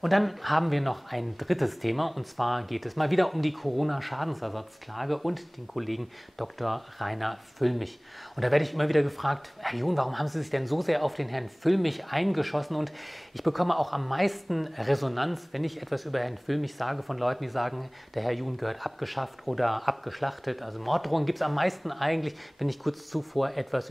Und dann haben wir noch ein drittes Thema und zwar geht es mal wieder um die Corona-Schadensersatzklage und den Kollegen Dr. Rainer Füllmich. Und da werde ich immer wieder gefragt, Herr Jun, warum haben Sie sich denn so sehr auf den Herrn Füllmich eingeschossen? Und ich bekomme auch am meisten Resonanz, wenn ich etwas über Herrn Füllmich sage, von Leuten, die sagen, der Herr Jun gehört abgeschafft oder abgeschlachtet. Also Morddrohungen gibt es am meisten eigentlich, wenn ich kurz zuvor etwas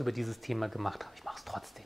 über dieses Thema gemacht habe. Ich mache es trotzdem.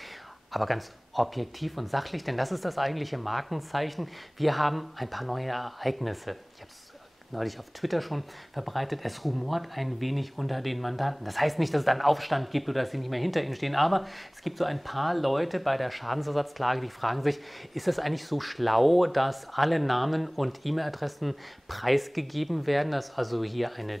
Aber ganz objektiv und sachlich, denn das ist das eigentliche Markenzeichen. Wir haben ein paar neue Ereignisse. Ich habe es neulich auf Twitter schon verbreitet. Es rumort ein wenig unter den Mandanten. Das heißt nicht, dass es da einen Aufstand gibt oder dass sie nicht mehr hinter ihnen stehen, aber es gibt so ein paar Leute bei der Schadensersatzklage, die fragen sich, ist es eigentlich so schlau, dass alle Namen und E-Mail-Adressen preisgegeben werden, dass also hier eine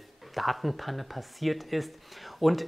Datenpanne passiert ist? Und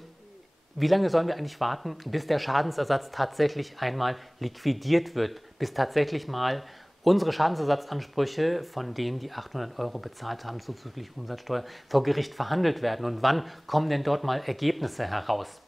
wie lange sollen wir eigentlich warten, bis der Schadensersatz tatsächlich einmal liquidiert wird, bis tatsächlich mal unsere Schadensersatzansprüche, von denen die 800 Euro bezahlt haben, zuzüglich Umsatzsteuer, vor Gericht verhandelt werden? Und wann kommen denn dort mal Ergebnisse heraus?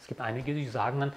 Es gibt einige, die sagen dann,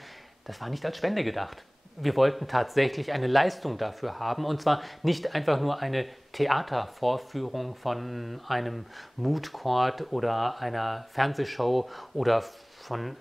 das war nicht als Spende gedacht. Wir wollten tatsächlich eine Leistung dafür haben und zwar nicht einfach nur eine Theatervorführung von einem Mood Court oder einer Fernsehshow oder von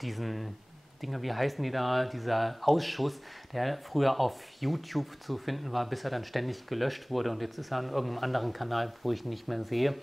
diesen Dinger, wie heißen die da, dieser Ausschuss, der früher auf YouTube zu finden war, bis er dann ständig gelöscht wurde und jetzt ist er an irgendeinem anderen Kanal, wo ich ihn nicht mehr sehe.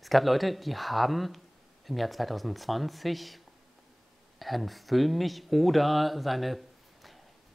Es gab Leute, die haben im Jahr 2020 Herrn Füllmich oder seine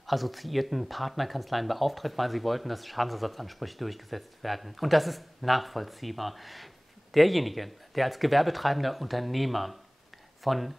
assoziierten Partnerkanzleien beauftragt, weil sie wollten, dass Schadensersatzansprüche durchgesetzt werden. Und das ist nachvollziehbar. Derjenige, der als gewerbetreibender Unternehmer von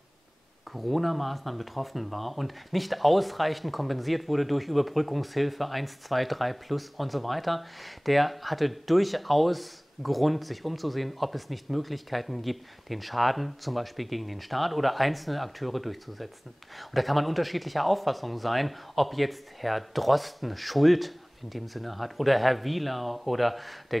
Corona-Maßnahmen betroffen war und nicht ausreichend kompensiert wurde durch Überbrückungshilfe 1, 2, 3 plus und so weiter, der hatte durchaus Grund, sich umzusehen, ob es nicht Möglichkeiten gibt, den Schaden zum Beispiel gegen den Staat oder einzelne Akteure durchzusetzen. Und da kann man unterschiedlicher Auffassung sein, ob jetzt Herr Drosten Schuld in dem Sinne hat oder Herr Wieler oder der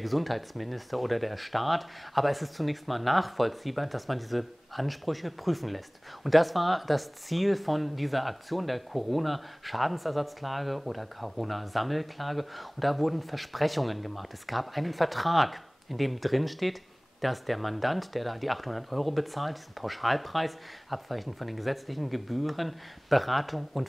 Gesundheitsminister oder der Staat. Aber es ist zunächst mal nachvollziehbar, dass man diese Ansprüche prüfen lässt. Und das war das Ziel von dieser Aktion der Corona-Schadensersatzklage oder Corona-Sammelklage. Und da wurden Versprechungen gemacht. Es gab einen Vertrag, in dem drin steht, dass der Mandant, der da die 800 Euro bezahlt, diesen Pauschalpreis, abweichend von den gesetzlichen Gebühren, Beratung und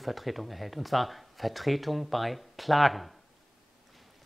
Vertretung erhält. Und zwar Vertretung bei Klagen.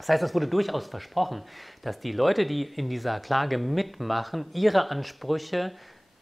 Das heißt, es wurde durchaus versprochen, dass die Leute, die in dieser Klage mitmachen, ihre Ansprüche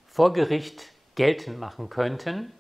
vor Gericht geltend machen könnten.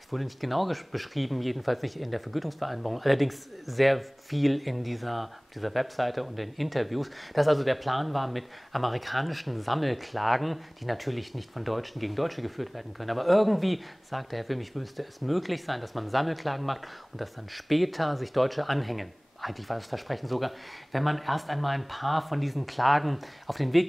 Es wurde nicht genau beschrieben, jedenfalls nicht in der Vergütungsvereinbarung, allerdings sehr viel in dieser, dieser Webseite und in Interviews, dass also der Plan war mit amerikanischen Sammelklagen, die natürlich nicht von Deutschen gegen Deutsche geführt werden können. Aber irgendwie, sagte Herr Wilmich, müsste es möglich sein, dass man Sammelklagen macht und dass dann später sich Deutsche anhängen eigentlich war das Versprechen sogar, wenn man erst einmal ein paar von diesen Klagen auf den Weg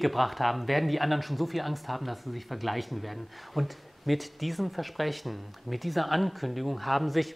gebracht haben, werden die anderen schon so viel Angst haben, dass sie sich vergleichen werden. Und mit diesem Versprechen, mit dieser Ankündigung haben sich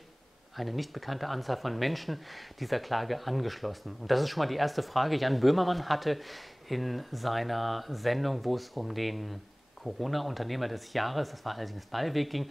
eine nicht bekannte Anzahl von Menschen dieser Klage angeschlossen. Und das ist schon mal die erste Frage. Jan Böhmermann hatte in seiner Sendung, wo es um den Corona-Unternehmer des Jahres, das war allerdings Ballweg ging,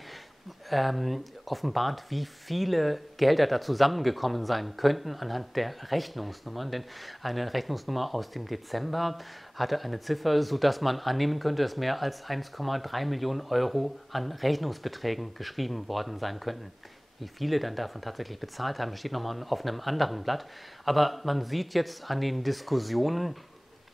ähm, offenbart, wie viele Gelder da zusammengekommen sein könnten anhand der Rechnungsnummern. Denn eine Rechnungsnummer aus dem Dezember hatte eine Ziffer, sodass man annehmen könnte, dass mehr als 1,3 Millionen Euro an Rechnungsbeträgen geschrieben worden sein könnten. Wie viele dann davon tatsächlich bezahlt haben, steht nochmal auf einem anderen Blatt. Aber man sieht jetzt an den Diskussionen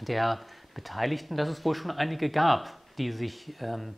der Beteiligten, dass es wohl schon einige gab, die sich ähm,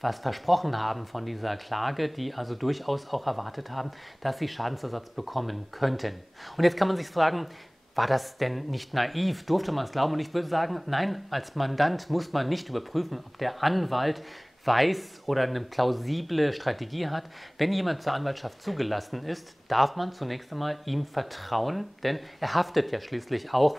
was versprochen haben von dieser Klage, die also durchaus auch erwartet haben, dass sie Schadensersatz bekommen könnten. Und jetzt kann man sich fragen, war das denn nicht naiv? Durfte man es glauben? Und ich würde sagen, nein, als Mandant muss man nicht überprüfen, ob der Anwalt weiß oder eine plausible Strategie hat. Wenn jemand zur Anwaltschaft zugelassen ist, darf man zunächst einmal ihm vertrauen, denn er haftet ja schließlich auch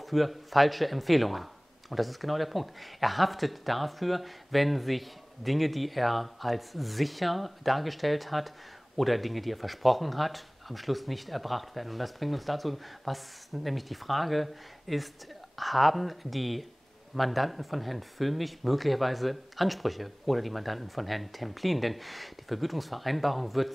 für falsche Empfehlungen. Und das ist genau der Punkt. Er haftet dafür, wenn sich Dinge, die er als sicher dargestellt hat oder Dinge, die er versprochen hat, am Schluss nicht erbracht werden. Und das bringt uns dazu, was nämlich die Frage ist, haben die Mandanten von Herrn Füllmich möglicherweise Ansprüche oder die Mandanten von Herrn Templin? Denn die Vergütungsvereinbarung wird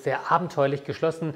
sehr abenteuerlich geschlossen.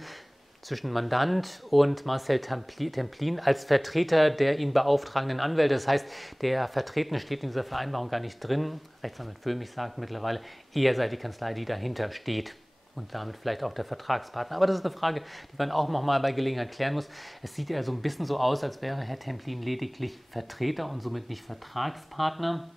Zwischen Mandant und Marcel Templin als Vertreter der ihn beauftragenden Anwälte. Das heißt, der Vertretene steht in dieser Vereinbarung gar nicht drin. Rechtsanwalt Föhmich sagt mittlerweile, er sei die Kanzlei, die dahinter steht und damit vielleicht auch der Vertragspartner. Aber das ist eine Frage, die man auch noch mal bei Gelegenheit klären muss. Es sieht ja so ein bisschen so aus, als wäre Herr Templin lediglich Vertreter und somit nicht Vertragspartner.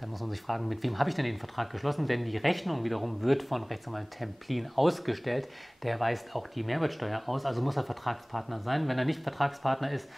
Dann muss man sich fragen, mit wem habe ich denn den Vertrag geschlossen? Denn die Rechnung wiederum wird von Rechtsanwalt Templin ausgestellt. Der weist auch die Mehrwertsteuer aus, also muss er Vertragspartner sein. Wenn er nicht Vertragspartner ist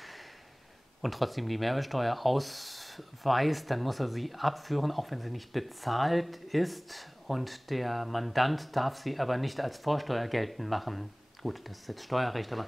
und trotzdem die Mehrwertsteuer ausweist, dann muss er sie abführen, auch wenn sie nicht bezahlt ist. Und der Mandant darf sie aber nicht als Vorsteuer geltend machen. Gut, das ist jetzt Steuerrecht, aber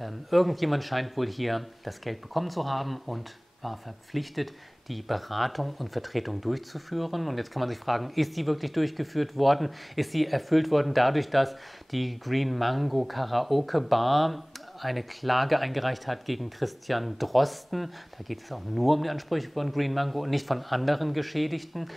ähm, irgendjemand scheint wohl hier das Geld bekommen zu haben und war verpflichtet, die Beratung und Vertretung durchzuführen. Und jetzt kann man sich fragen, ist die wirklich durchgeführt worden? Ist sie erfüllt worden dadurch, dass die Green Mango Karaoke Bar eine Klage eingereicht hat gegen Christian Drosten. Da geht es auch nur um die Ansprüche von Green Mango und nicht von anderen Geschädigten.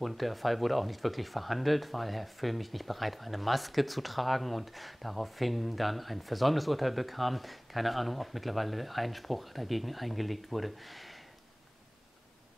Und der Fall wurde auch nicht wirklich verhandelt, weil Herr Füllmich nicht bereit war, eine Maske zu tragen und daraufhin dann ein Versäumnisurteil bekam. Keine Ahnung, ob mittlerweile Einspruch dagegen eingelegt wurde.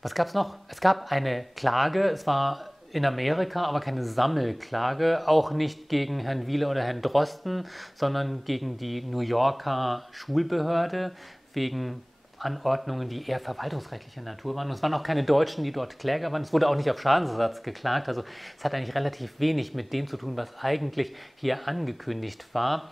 Was gab es noch? Es gab eine Klage, es war in Amerika, aber keine Sammelklage, auch nicht gegen Herrn Wieler oder Herrn Drosten, sondern gegen die New Yorker Schulbehörde wegen Anordnungen, die eher verwaltungsrechtlicher Natur waren. Und es waren auch keine Deutschen, die dort Kläger waren. Es wurde auch nicht auf Schadensersatz geklagt. Also es hat eigentlich relativ wenig mit dem zu tun, was eigentlich hier angekündigt war.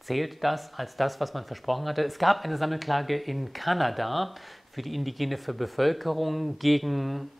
Zählt das als das, was man versprochen hatte? Es gab eine Sammelklage in Kanada für die indigene Bevölkerung gegen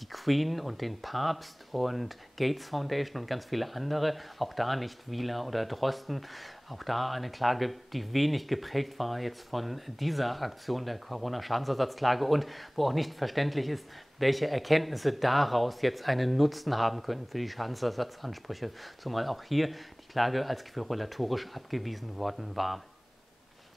die Queen und den Papst und Gates Foundation und ganz viele andere. Auch da nicht Wieler oder Drosten. Auch da eine Klage, die wenig geprägt war jetzt von dieser Aktion der Corona-Schadensersatzklage und wo auch nicht verständlich ist, welche Erkenntnisse daraus jetzt einen Nutzen haben könnten für die Schadensersatzansprüche, zumal auch hier die Klage als querulatorisch abgewiesen worden war.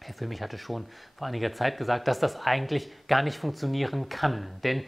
Herr Füllmich hatte schon vor einiger Zeit gesagt, dass das eigentlich gar nicht funktionieren kann. Denn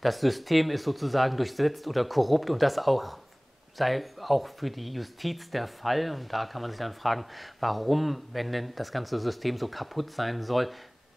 das System ist sozusagen durchsetzt oder korrupt und das auch sei auch für die Justiz der Fall. Und da kann man sich dann fragen, warum, wenn denn das ganze System so kaputt sein soll,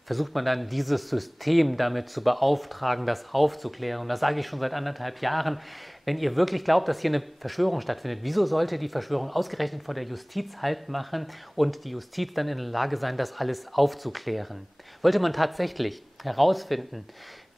versucht man dann dieses System damit zu beauftragen, das aufzuklären. Und das sage ich schon seit anderthalb Jahren. Wenn ihr wirklich glaubt, dass hier eine Verschwörung stattfindet, wieso sollte die Verschwörung ausgerechnet vor der Justiz Halt machen und die Justiz dann in der Lage sein, das alles aufzuklären? Wollte man tatsächlich herausfinden,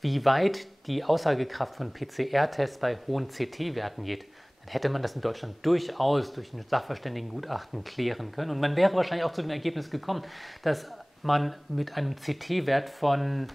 wie weit die Aussagekraft von PCR-Tests bei hohen CT-Werten geht, dann hätte man das in Deutschland durchaus durch ein Sachverständigengutachten klären können. Und man wäre wahrscheinlich auch zu dem Ergebnis gekommen, dass man mit einem CT-Wert von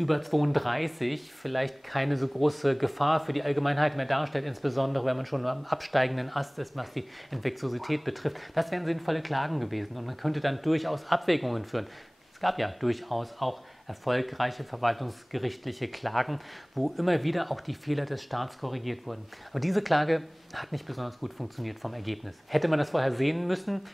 über 32 vielleicht keine so große Gefahr für die Allgemeinheit mehr darstellt, insbesondere wenn man schon am absteigenden Ast ist, was die Infektiosität betrifft. Das wären sinnvolle Klagen gewesen und man könnte dann durchaus Abwägungen führen. Es gab ja durchaus auch erfolgreiche verwaltungsgerichtliche Klagen, wo immer wieder auch die Fehler des Staats korrigiert wurden. Aber diese Klage hat nicht besonders gut funktioniert vom Ergebnis. Hätte man das vorher sehen müssen?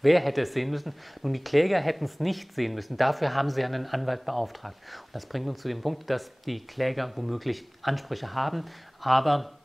Wer hätte es sehen müssen? Nun, die Kläger hätten es nicht sehen müssen. Dafür haben sie einen Anwalt beauftragt. Und das bringt uns zu dem Punkt, dass die Kläger womöglich Ansprüche haben, aber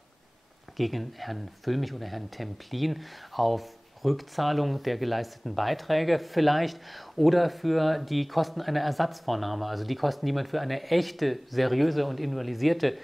gegen Herrn Füllmich oder Herrn Templin auf Rückzahlung der geleisteten Beiträge vielleicht oder für die Kosten einer Ersatzvornahme, also die Kosten, die man für eine echte, seriöse und individualisierte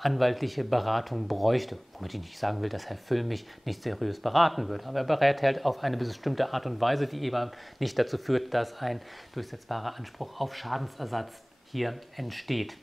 anwaltliche Beratung bräuchte. Womit ich nicht sagen will, dass Herr Füll mich nicht seriös beraten würde, aber er berät halt auf eine bestimmte Art und Weise, die eben nicht dazu führt, dass ein durchsetzbarer Anspruch auf Schadensersatz hier entsteht.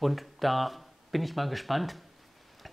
Und da bin ich mal gespannt,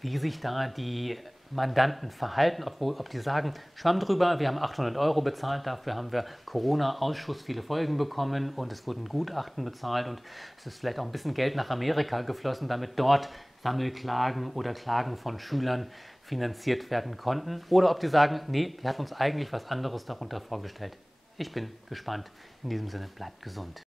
wie sich da die Mandanten verhalten, ob, ob die sagen, schwamm drüber, wir haben 800 Euro bezahlt, dafür haben wir Corona-Ausschuss viele Folgen bekommen und es wurden Gutachten bezahlt und es ist vielleicht auch ein bisschen Geld nach Amerika geflossen, damit dort Sammelklagen oder Klagen von Schülern finanziert werden konnten. Oder ob die sagen, nee, wir hatten uns eigentlich was anderes darunter vorgestellt. Ich bin gespannt. In diesem Sinne, bleibt gesund.